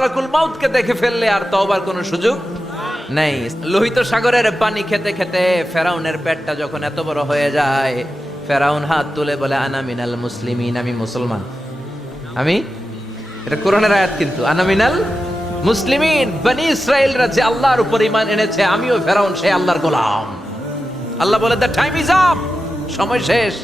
মালাকুল মাউতকে দেখে ফেললে আর তওবার কোনো সুযোগ নেই। লোহিত সাগরের পানি খেতে খেতে ফেরাউনের পেটটা যখন এত বড় হয়ে যায়, ফেরাউন হাত তুলে বলে, আনা মিনাল মুসলিমিন, আমি মুসলমান। আমি? এটা কোরআনের আয়াত কিন্তু। আনা মিনাল মুসলিমিন, বনি ইসরায়েলরা যে আল্লাহর উপর ইমান এনেছে, আমিও ফেরাউন সে আল্লাহর গোলাম। আল্লাহ বলে দ্য টাইম ইজ আপ সময় শেষ।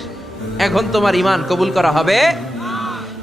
এখন তোমার ইমান কবুল করা হবে।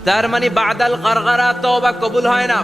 তার মানে বাদাল গরগরা তওবা কবুল হয় না।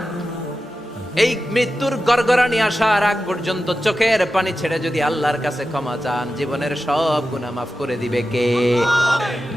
এই মৃত্যুর গরগরানি আসার আগ পর্যন্ত চোখের পানি ছেড়ে যদি আল্লাহর কাছে ক্ষমা চান, জীবনের সব গুনাহ মাফ করে দিবে কে?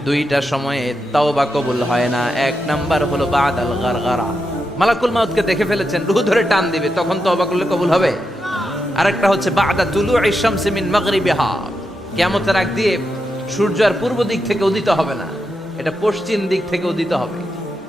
দুইটা সময়ে তওবা কবুল হয় না। এক নাম্বার হলো বাদাল গরগরা মালাকুল মাউতকে দেখে ফেলেছেন, রুহ ধরে টান দিবে, তখন তওবা করলে কবুল হবে? আরেকটা হচ্ছে, বাদা তুলু ইশামসি মিন মাগরিবিহা। কিয়ামতের আগ দিয়ে সূর্য আর পূর্ব দিক থেকে উদিত হবে না, এটা পশ্চিম দিক থেকে উদিত হবে।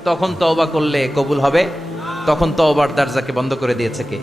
তখন তওবা করলে কবুল হবে। তখন তো তওবার দরজাকে বন্ধ করে দিয়েছে কে?